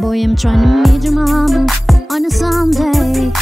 Boy, I'm trying to meet your mama on a Sunday.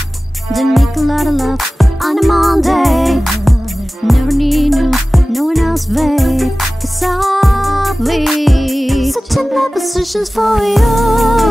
Then make a lot of love on a Monday. Never need no, such in love positions for you.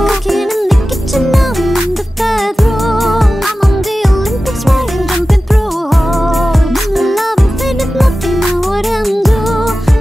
Cooking in the kitchen, I'm in the bedroom. I'm on the Olympics, why I'm jumping through holes. I'm loving faded, nothing I wouldn't do.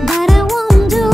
That I won't do.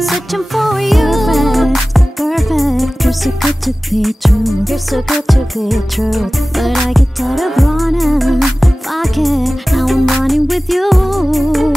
Searching for you. Perfect, perfect. You're so good to be true. You're so good to be true. But I get tired of running. Fuck it, now I'm running with you.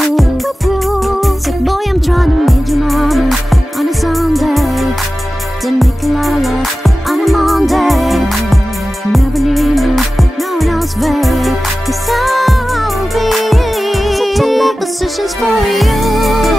For you.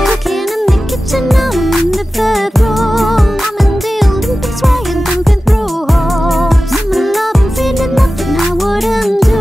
Cooking in the kitchen, I'm in the bedroom. I'm in the Olympics, why you jumping through holes? I'm in love and feeling nothing I wouldn't do,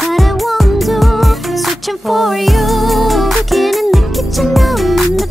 that I won't do. Searching for you. Cooking in the kitchen, I'm in the.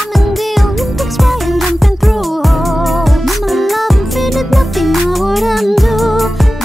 I'm in the Olympics, jumping through? I'm in love and feeling nothing I wouldn't do,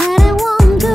that I won't do.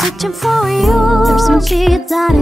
Searching for you. There's some shit that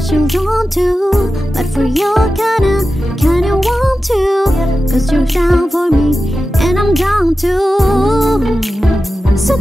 it you want to, but for you, kinda, kinda want to. Cause you're down for me, and I'm down too.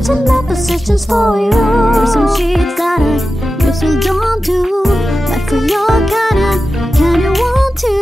Lot of positions for you. There's some shit that I you still don't do, but for you, kinda, kinda want to.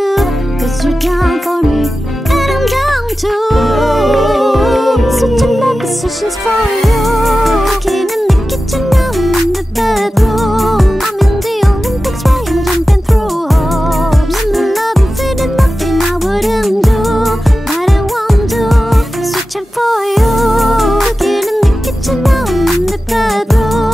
Cause you're down for me, and I'm down too. Such a lot of positions for you.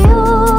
you.